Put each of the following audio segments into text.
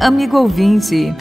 Amigo ouvinte,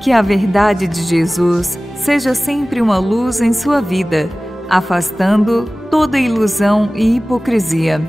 que a verdade de Jesus seja sempre uma luz em sua vida, afastando toda ilusão e hipocrisia.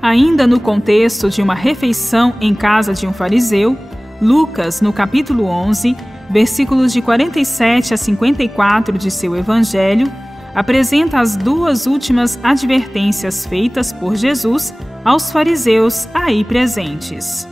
Ainda no contexto de uma refeição em casa de um fariseu, Lucas, no capítulo 11, versículos de 47 a 54 de seu evangelho, apresenta as duas últimas advertências feitas por Jesus aos fariseus aí presentes.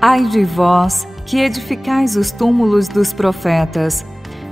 Ai de vós que edificais os túmulos dos profetas.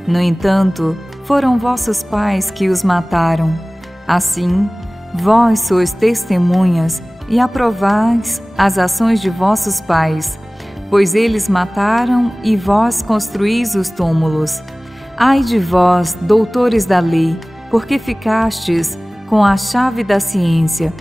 No entanto, foram vossos pais que os mataram. Assim, vós sois testemunhas e aprovais as ações de vossos pais, pois eles mataram e vós construís os túmulos. Ai de vós, doutores da lei, porque ficastes com a chave da ciência.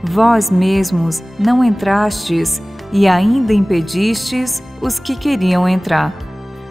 Vós mesmos não entrastes e ainda impedistes os que queriam entrar.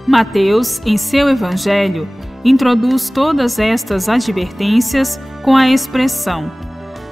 Mateus, em seu evangelho, introduz todas estas advertências com a expressão: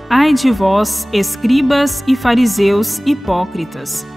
Ai de vós, escribas e fariseus hipócritas.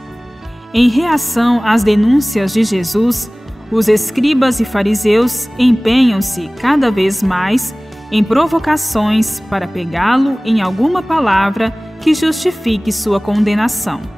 Em reação às denúncias de Jesus, os escribas e fariseus empenham-se cada vez mais em provocações para pegá-lo em alguma palavra que justifique sua condenação.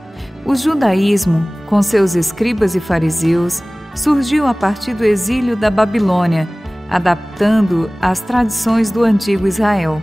O judaísmo, com seus escribas e fariseus, surgiu a partir do exílio da Babilônia, adaptando as tradições do antigo Israel.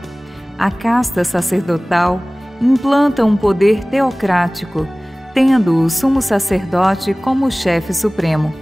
A casta sacerdotal implanta um poder teocrático, tendo o sumo sacerdote como chefe supremo.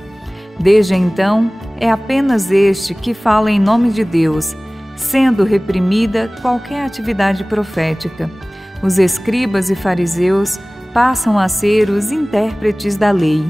Desde então, é apenas este que fala em nome de Deus sendo reprimida qualquer atividade profética. Os escribas e fariseus passam a ser os intérpretes da lei.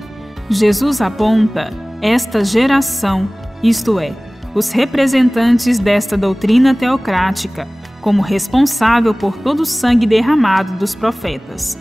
Jesus aponta esta geração, isto é, os representantes desta doutrina teocrática, como responsável por todo o sangue derramado dos profetas.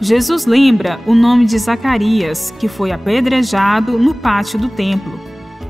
Jesus lembra o nome de Zacarias, que foi apedrejado no pátio do templo,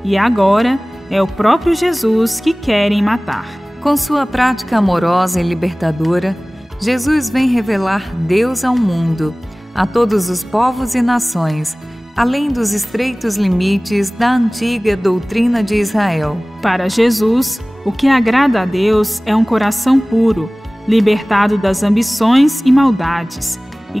e agora é o próprio Jesus que querem matar. Com sua prática amorosa e libertadora, Jesus vem revelar Deus ao mundo, a todos os povos e nações, além dos estreitos limites da antiga doutrina de Israel. Para Jesus, o que agrada a Deus é um coração puro, libertado das ambições e maldades, e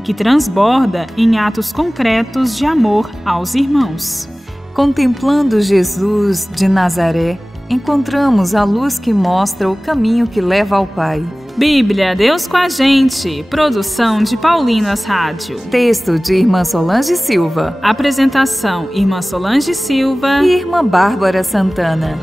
que transborda em atos concretos de amor aos irmãos. Contemplando Jesus de Nazaré, encontramos a luz que mostra o caminho que leva ao Pai. Bíblia, Deus com a gente. Produção de Paulinas Rádio. Texto de Irmã Solange Silva. Apresentação: Irmã Solange Silva e Irmã Bárbara Santana.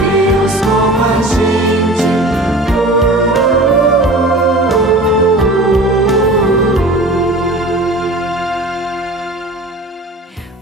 Deus com a gente.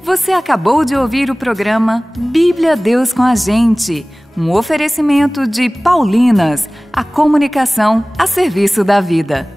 Você acabou de ouvir o programa Bíblia Deus com a Gente, um oferecimento de Paulinas, a comunicação a serviço da vida.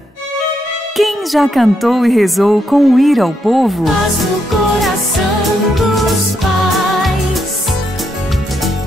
Quem já cantou e rezou com o ir ao povo? Paz no coração dos pais,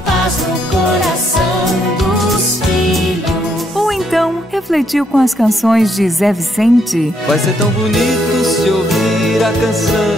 paz no coração dos filhos. Ou então refletiu com as canções de Zé Vicente? Vai ser tão bonito se ouvir a canção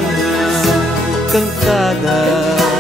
cantada.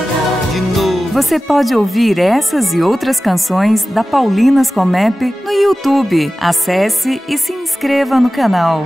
Você pode ouvir essas e outras canções da Paulinas Comep no YouTube. Acesse e se inscreva no canal.